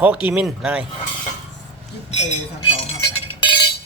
ขอกี่มิลนายยี่สิบเอสามสองครับ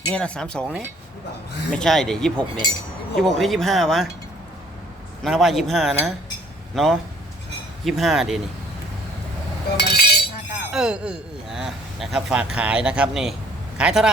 เนี่ยนะสามสองเนี่ยหรือเปล่าไม่ใช่เดี๋ยวยี่หกเด่นยี่หกหรือยี่ห้าวะนาว่ายี่ห้านะเนาะยี่ห้าเดี๋ยวนี่ก็มันเจ็ดห้าเก้าเออเออเอออะนะครับ ฝากขายนะครับนี่ ขายเท่าไหร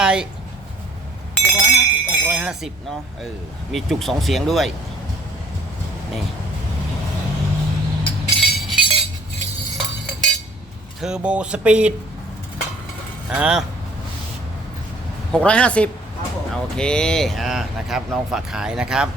หกร้อยห้าสิบหกร้อยห้าสิบเนาะเออมีจุกสองเสียงด้วยนี่ ทอร์โบสปีดอ่าหกร้อยห้าสิบครับผมโอเคอ่านะครับ น้องฝากขายนะครับ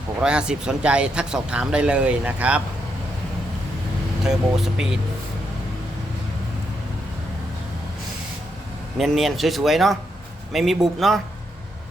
650สนใจทักสอบถามได้เลยนะครับเทอร์โบสปีดเนียนๆ สวยๆ เนาะไม่มีบุบเนาะ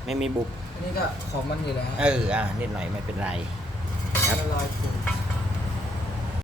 ไม่มีบุบอันนี้ก็ของมันอยู่แล้วเอออ่านิดหน่อยไม่เป็นไร ครับ ละลายฝุ่น